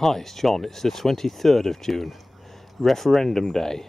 Hi, it's John. It's the 23rd of June, referendum day,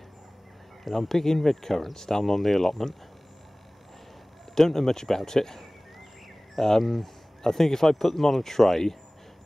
and I'm picking red currants down on the allotment. Don't know much about it. Um, I think if I put them on a tray,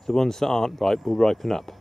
the ones that aren't ripe will ripen up.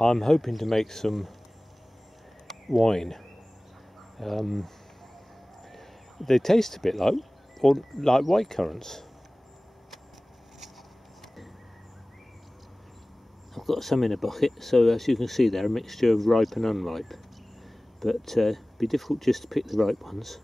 I'm hoping to make some wine. Um, they taste a bit like, or like white currants. I've got some in a bucket, so as you can see they're a mixture of ripe and unripe. But uh, be difficult just to pick the ripe ones.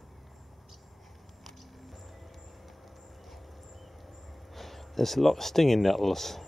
There's a lot of stinging nettles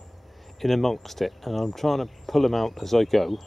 in amongst it, and I'm trying to pull them out as I go.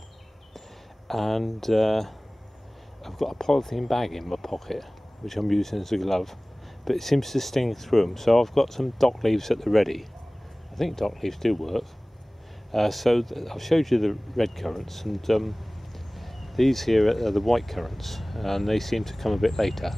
And uh, I've got a polythene bag in my pocket, which I'm using as a glove, but it seems to sting through them. So I've got some dock leaves at the ready. I think dock leaves do work. Uh, so I've showed you the red currants and um, these here are the white currants and they seem to come a bit later.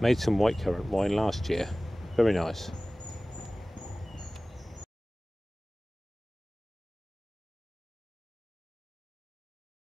Made some white currant wine last year, very nice.